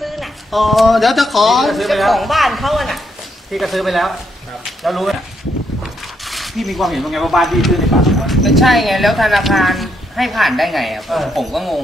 ซื้อน่ะอ๋อเดี๋ยวจะขอซื้อไปเจ้าแล้ขวองบ้านเขาอะน่ะพี่ก็ซื้อไปแล้วแล้วรู้นะพี่มีความเห็นว่าไงว่าบ้านพี่ซื้อในป่าสงวนไม่ใช่ไงแล้วธนาคารให้ผ่านได้ไงอะเออผมก็งง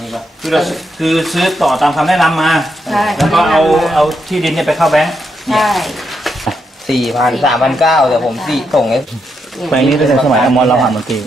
นี่ป่ะคือเราคือซื้อต่อตามคำแนะนำมาใช่แล้วก็เอาเอาที่ดินเนี่ยไปเข้าแบงค์ใช่ สี่พันสามพันเก้าแต่ผมสี่ส่งให้แปลงนี้ตั้งแต่สมัยอมรเราผ่านมนตรี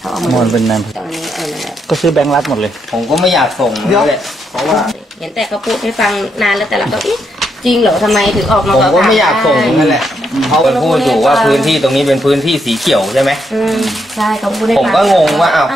เขาเอาอมามรเป็นนายตอนนี้เออนั่นแหละก็ซื้อแบงค์รัฐหมดเลย ผมก็ไม่อยากส่งเดี๋ยวเลยเพราะว่าเห็นแต่เขาพูดให้ฟังนานแล้วแต่เราก็เอ๊ะจริงเหรอทำไมถึงออกมาผมก็ไม่อยากส่งได้นั่นแหละเขาไปพูดอยู่ว่าพื้นที่ตรงนี้เป็นพื้นที่สีเขียวใช่ไหมอืมใช่เขาพูดให้ผมฟังก็งงว่าอ้าว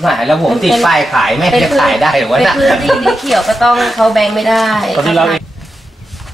ไหนแล้วผมติดป้ายขายแม่งจะขายได้หรือวะเป็นน่ะพื้นที่สีเขียวก็ต้องเขาแบ่งไม่ได้ ตอนนี้เรา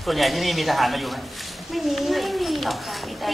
ส่วนใหญ่ที่นี่มีทหารมาอยู่ไหม ไม่มีไม่มีหรอกค่ะมีแต่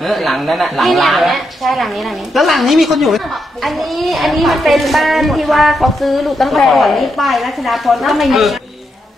เออหลังนั้นน่ะหลังนี่หลัร้างนเนี้ยใช่หลังนี้หลังนี้ แล้วหลังนี้มีคนอยู่ไหมอันนี้อันนี้มันเป็นบ้านที่ว่าเขาซื้อลูกตั้งแต่ก่อนนี้ไปรัชดาพลก็ไม่มี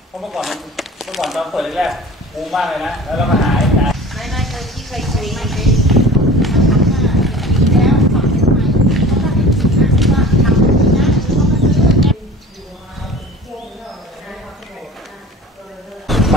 เพราะเมื่อก่อนมันเมื่อก่อนตอนเปิดแรกๆปูมากเลยนะ แล้วก็มาหายนะ ไม่ไม่เคยที่เคยคุย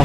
ไป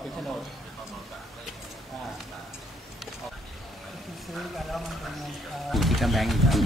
เป็นถนนด อยู่ที่กำแพงอีกครับ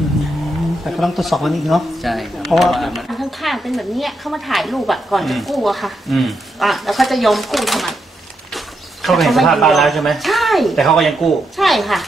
แต่ก็ต้องตรวจสอบมันอีกเนาะ ใช่ครับเพราะว่า มัน ข้างๆเป็นแบบเนี้ยเขามาถ่ายรูปอะก่อนจะกู้อะค่ะ อืมอะแล้วเขาจะยอมกู้ทำไมเขาเห็นสภาพบ้านแล้วใช่ไหมใช่ แต่เขาก็ยังกู้ ใช่ค่ะ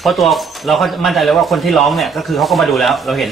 เพราะตัวเราเขามั่นใจเลยว่าคนที่ร้องเนี่ยก็คือเขาก็มาดูแล้วเราเห็น